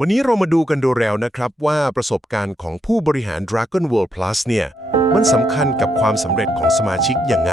วันนี้เรามาดูกันดูแล้วนะครับว่าประสบการณ์ของผู้บริหาร Dragon World Plus เนี่ย มันสำคัญกับความสำเร็จของสมาชิกยังไง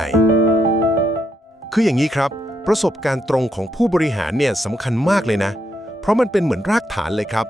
คืออย่างนี้ครับ ประสบการณ์ตรงของผู้บริหารเนี่ยสำคัญมากเลยนะ เพราะมันเป็นเหมือนรากฐานเลยครับ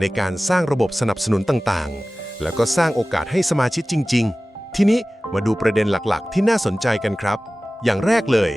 ในการสร้างระบบสนับสนุนต่างๆ แล้วก็สร้างโอกาสให้สมาชิกจริง ๆ ทีนี้มาดูประเด็นหลักๆ ที่น่าสนใจกันครับ อย่างแรกเลย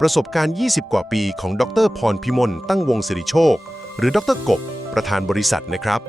ประสบการณ์ 20 กว่าปีของดรพรพิมลตั้งวงศิริโชค หรือดรกบ ประธานบริษัทนะครับ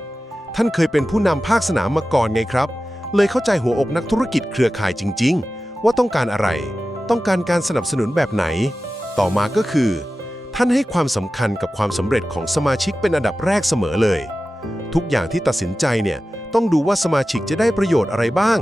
ท่านเคยเป็นผู้นำภาคสนามมาก่อนไงครับ เลยเข้าใจหัวอกนักธุรกิจเครือข่ายจริง ๆ ว่าต้องการอะไร ต้องการการสนับสนุนแบบไหน ต่อมาก็คือ ท่านให้ความสำคัญกับความสำเร็จของสมาชิกเป็นอันดับแรกเสมอเลย ทุกอย่างที่ตัดสินใจเนี่ยต้องดูว่าสมาชิกจะได้ประโยชน์อะไรบ้าง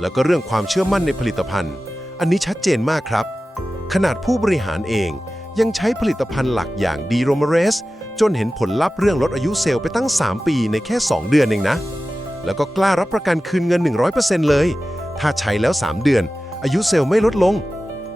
แล้วก็เรื่องความเชื่อมั่นในผลิตภัณฑ์ อันนี้ชัดเจนมากครับ ขนาดผู้บริหารเองยังใช้ผลิตภัณฑ์หลักอย่างดีโรมาเรส จนเห็นผลลัพธ์เรื่องลดอายุเซลล์ไปตั้ง 3 ปีในแค่ 2 เดือนเองนะ แล้วก็กล้ารับประกันคืนเงิน 100%เลย ถ้าใช้แล้ว 3 เดือน อายุเซลล์ไม่ลดลง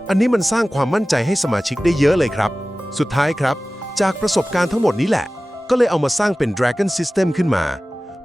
อันนี้มันสร้างความมั่นใจให้สมาชิกได้เยอะเลยครับ สุดท้ายครับ จากประสบการณ์ทั้งหมดนี้แหละ ก็เลยเอามาสร้างเป็น Dragon System ขึ้นมา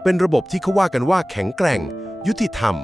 เป็นระบบที่เขาว่ากันว่าแข็งแกร่ง ยุติธรรม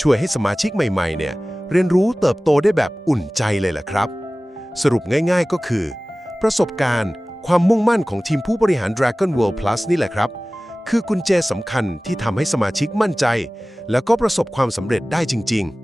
ช่วยให้สมาชิกใหม่ๆ เนี่ยเรียนรู้เติบโตได้แบบอุ่นใจเลยล่ะครับ สรุปง่าย ๆ ก็คือ ประสบการณ์ ความมุ่งมั่นของทีมผู้บริหาร Dragon World Plus นี่แหละครับ คือกุญแจสำคัญที่ทำให้สมาชิกมั่นใจ แล้วก็ประสบความสำเร็จได้จริง ๆ